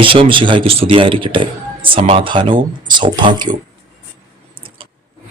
ഈശോ മിശിഹായ്ക്ക് സ്തുതിയായിരിക്കട്ടെ. സമാധാനവും സൗഭാഗ്യവും.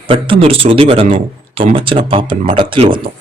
പെട്ടെന്നൊരു ശ്രുതി പരന്നു തുമ്മച്ചനപ്പാപ്പൻ മഠത്തിൽ വന്നു.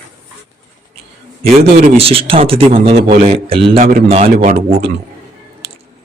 ഏതോ ഒരു വിശിഷ്ടാതിഥി വന്നതുപോലെ എല്ലാവരും നാലുപാട് ഓടുന്നു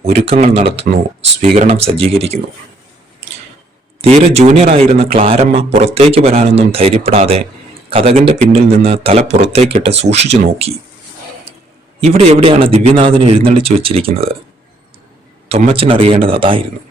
ഒരുക്കങ്ങൾ നടത്തുന്നു സ്വീകരണം സജ്ജീകരിക്കുന്നു. തീരെ ജൂനിയർ ആയിരുന്ന ക്ലാരമ്മ പുറത്തേക്ക് വരാനൊന്നും ധൈര്യപ്പെടാതെ കഥകന്റെ പിന്നിൽ നിന്ന് തല പുറത്തേക്കിട്ട് സൂക്ഷിച്ചു നോക്കി. ഇവിടെ എവിടെയാണ് ദിവ്യനാഥന് എഴുന്നള്ളിച്ചു വെച്ചിരിക്കുന്നത്? തൊമ്മച്ചൻ അറിയേണ്ടത് അതായിരുന്നു.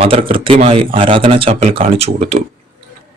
മദർ കൃത്യമായി ആരാധനാ ചാപ്പൽ കാണിച്ചു കൊടുത്തു.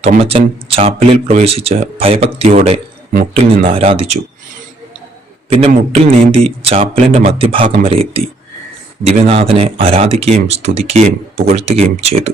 തൊമ്മച്ചൻ ചാപ്പലിൽ പ്രവേശിച്ച് ഭയഭക്തിയോടെ മുട്ടിൽ നിന്ന് ആരാധിച്ചു. പിന്നെ മുട്ടിൽ നീന്തി ചാപ്പലിന്റെ മധ്യഭാഗം വരെ എത്തി. ദിവ്യനാഥനെ ആരാധിക്കുകയും സ്തുതിക്കുകയും പുകഴ്ത്തുകയും ചെയ്തു.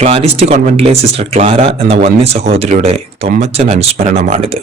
ക്ലാരിസ്റ്റ് കോൺവെന്റിലെ സിസ്റ്റർ ക്ലാര എന്ന വന്യ സഹോദരിയുടെ തൊമ്മച്ചൻ അനുസ്മരണമാണിത്.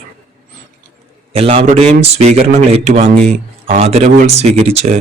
എല്ലാവരുടെയും സ്വീകരണങ്ങൾ ഏറ്റുവാങ്ങി ആദരവുകൾ സ്വീകരിച്ച്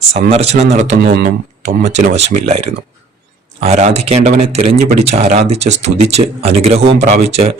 സന്ദർശനം നടത്തുന്നതൊന്നും തൊമ്മച്ചന് വശമില്ലായിരുന്നു. ആരാധിക്കേണ്ടവനെ തിരഞ്ഞു പിടിച്ച് ആരാധിച്ച് സ്തുതിച്ച് അനുഗ്രഹവും പ്രാപിച്ച്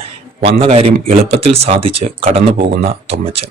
വന്ന കാര്യം എളുപ്പത്തിൽ സാധിച്ച് കടന്നു പോകുന്ന തൊമ്മച്ചൻ.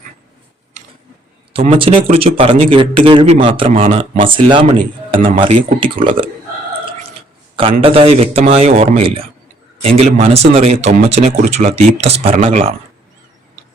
തൊമ്മച്ചനെ കുറിച്ച് പറഞ്ഞു കേട്ടുകേഴ്വി മാത്രമാണ് മസില്ലാമണി എന്ന മറിയക്കുട്ടിക്കുള്ളത്. കണ്ടതായി വ്യക്തമായ ഓർമ്മയില്ല. എങ്കിലും മനസ്സ് നിറയെ തൊമ്മച്ചനെ കുറിച്ചുള്ള ദീപ്ത സ്മരണകളാണ്.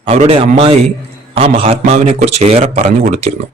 അവരുടെ അമ്മായി ആ മഹാത്മാവിനെ കുറിച്ച് ഏറെ പറഞ്ഞു കൊടുത്തിരുന്നു.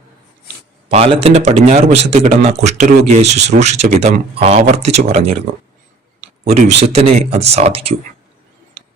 പാലത്തിന്റെ പടിഞ്ഞാറ് വശത്ത് കിടന്ന കുഷ്ഠരോഗിയെ ശുശ്രൂഷിച്ച വിധം ആവർത്തിച്ചു പറഞ്ഞിരുന്നു. ഒരു വിശുദ്ധനെ അത് സാധിക്കൂ.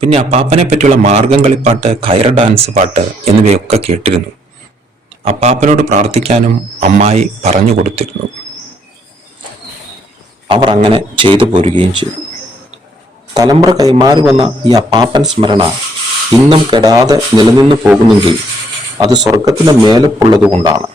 പിന്നെ അപ്പാപ്പനെ പറ്റിയുള്ള മാർഗം കളിപ്പാട്ട് കയറ ഡാൻസ് പാട്ട് എന്നിവയൊക്കെ കേട്ടിരുന്നു. അപ്പാപ്പനോട് പ്രാർത്ഥിക്കാനും അമ്മായി പറഞ്ഞു കൊടുത്തിരുന്നു. അവർ അങ്ങനെ ചെയ്തു പോരുകയും ചെയ്തു. തലമുറ കൈമാറി വന്ന ഈ അപ്പാപ്പൻ സ്മരണ ഇന്നും കെടാതെ നിലനിന്നു പോകുന്നെങ്കിൽ അത് സ്വർഗത്തിന്റെ മേലപ്പുള്ളത് കൊണ്ടാണ്.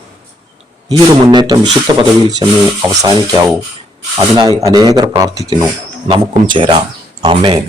ഈ ഒരു മുന്നേറ്റം വിശുദ്ധ പദവിയിൽ ചെന്ന് അവസാനിക്കാവൂ. അതിനായി അനേകർ പ്രാർത്ഥിക്കുന്നു. നമുക്കും ചേരാം. ആമേൻ.